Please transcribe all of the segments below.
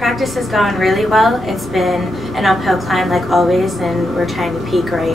Practice has gone really well. It's been an uphill climb like always, and we're trying to peak right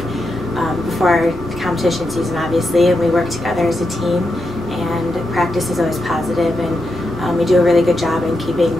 um, before our competition season, obviously. And we work together as a team, and practice is always positive, and um, we do a really good job in keeping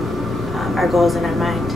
um, our goals in our mind.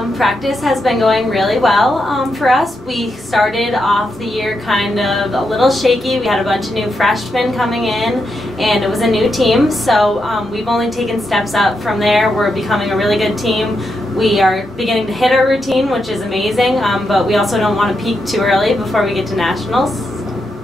Um, practice has been going really well um, for us. We started off the year kind of a little shaky. We had a bunch of new freshmen coming in, and it was a new team. So um, we've only taken steps up from there. We're becoming a really good team. We are beginning to hit our routine, which is amazing. Um, but we also don't want to peak too early before we get to nationals.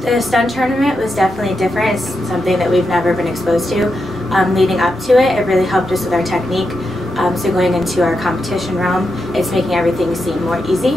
The stunt tournament was definitely different. It's something that we've never been exposed to. Um, leading up to it, it really helped us with our technique. Um, so going into our competition realm, it's making everything seem more easy.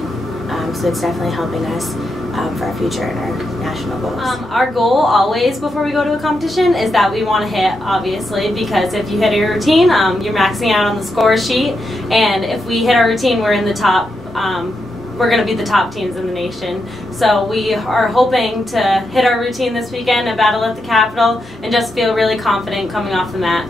Um, so it's definitely helping us um, for our future and our national goals. Um, our goal always before we go to a competition is that we want to hit, obviously, because if you hit your routine, um, you're maxing out on the score sheet. And if we hit our routine, we're in the top um, we're going to be the top teams in the nation. So we are hoping to hit our routine this weekend and battle at the Capitol and just feel really confident coming off the mat.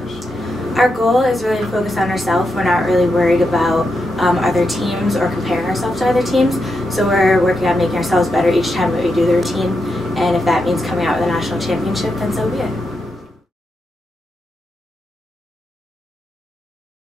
Our goal is really to focus on ourselves. We're not really worried about um, other teams or comparing ourselves to other teams. So we're working on making ourselves better each time that we do the routine. And if that means coming out with a national championship, then so be it.